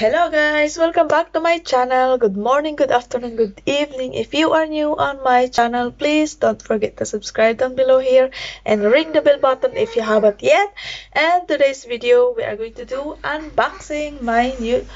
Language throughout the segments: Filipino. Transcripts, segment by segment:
Hello guys! Welcome back to my channel. Good morning, good afternoon, good evening. If you are new on my channel, please don't forget to subscribe down below here and ring the bell button if you haven't yet. And today's video, we are going to do unboxing my new,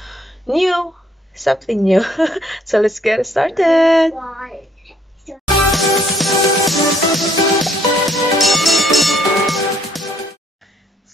new, something new. so let's get started.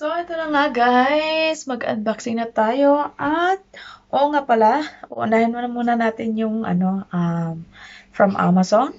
So, ito na nga guys. Mag-unboxing na tayo. At, oo nga pala, unahin muna muna natin yung ano, um, from Amazon.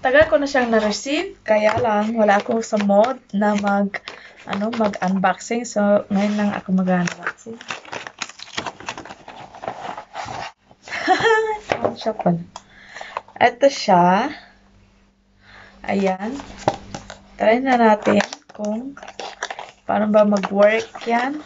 Tagal ko na siyang na-receive. Kaya lang, wala ako sa mode na mag, ano, mag-unboxing. So, ngayon lang ako mag-unboxing. Ano siya pala? Ito siya. Ayan. Try na natin kung paano ba mag-work yan.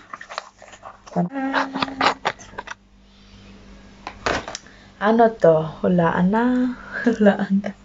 Ano to? Hulaan na. Hulaan na.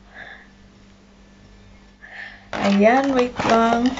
Ayan, wait lang.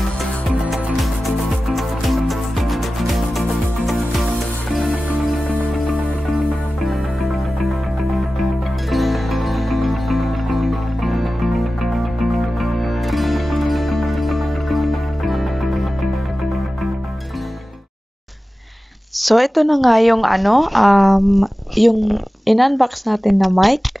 So, ito na nga yung ano, um, yung in-unbox natin na mic.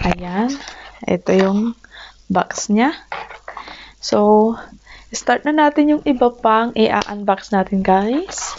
Ayan. Ito yung box niya. So, start na natin yung iba pang i-unbox natin, guys.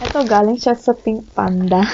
Ito, galing siya sa Pink Panda.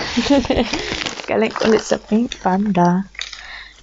galing ulit sa Pink Panda.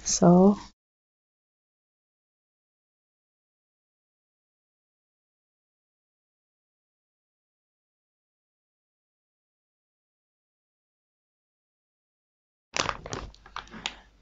So,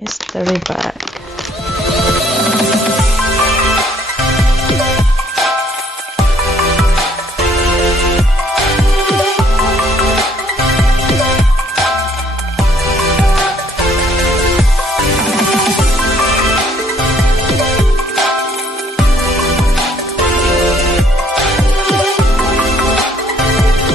It's the.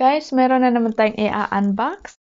Guys, meron na naman tayong i-unbox.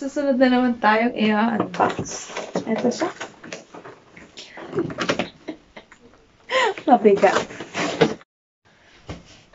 Susunod na naman tayong i-unbox. Ito siya. Mabigat.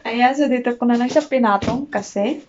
Ayan, so dito ko na lang siya pinatong kasi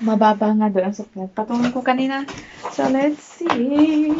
mababa nga doon sa pinagpatungan ko kanina. So, let's see.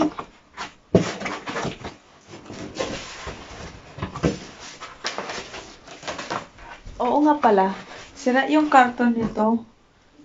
Oo nga pala. Sira yung karton nito.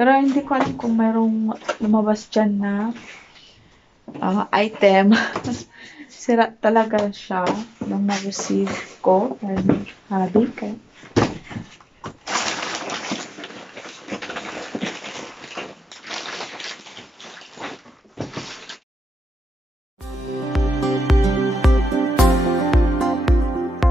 Pero hindi ko alam kung mayroong lumabas dyan na uh, item. Sira talaga siya nung na-receive ko. Hobby. Kaya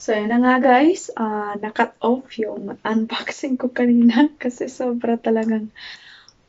So, yun na nga guys, uh, na-cut off yung unboxing ko kanina kasi sobra talagang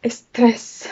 stress.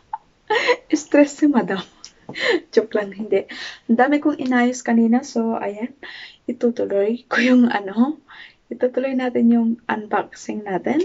stress si madam. Joke lang, hindi. Ang dami kong inayos kanina, so ayan, itutuloy ko yung ano, itutuloy natin yung unboxing natin.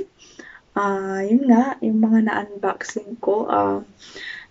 Ah, uh, yun nga, yung mga na-unboxing ko, uh,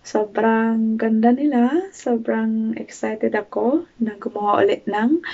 sobrang ganda nila. Sobrang excited ako na gumawa ulit ng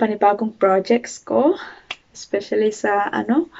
panibagong projects ko. Especially sa, ano,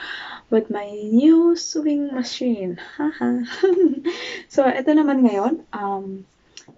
with my new sewing machine. so, ito naman ngayon, um,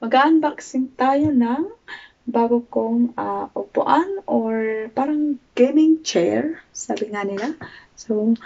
mag-unboxing tayo ng bago kong uh, upuan or parang gaming chair, sabi nga nila. So,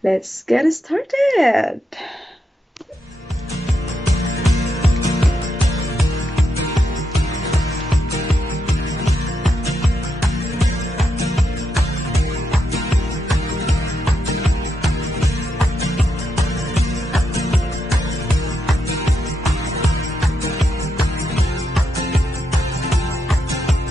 let's get started!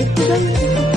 So,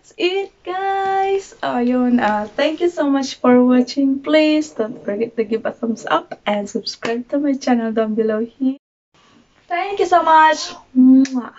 that's it guys. Ayun uh, thank you so much for watching. Please don't forget to give a thumbs up and subscribe to my channel down below here. Thank you so much. Mwah.